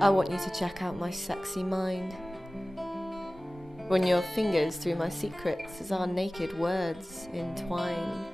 I want you to check out my sexy mind. Run your fingers through my secrets as our naked words entwine.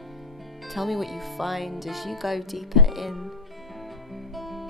Tell me what you find as you go deeper in.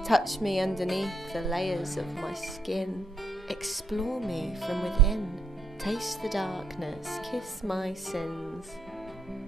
Touch me underneath the layers of my skin. Explore me from within. Taste the darkness, kiss my sins.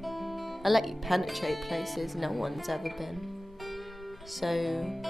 I let you penetrate places no one's ever been. So,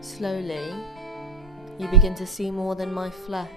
slowly, you begin to see more than my flesh.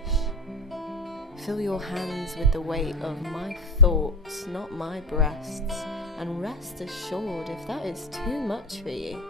Fill your hands with the weight of my thoughts, not my breasts, and rest assured if that is too much for you.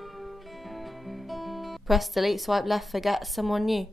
Press delete, swipe left, forget someone new.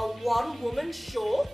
A one woman show?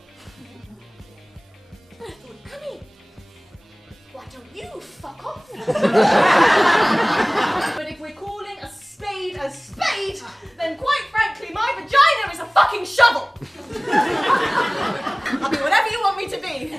I thought, Annie, why don't you fuck off? but if we're calling a spade a spade, then quite frankly, my vagina is a fucking shovel. I'll be whatever you want me to be.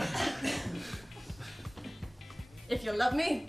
If you love me.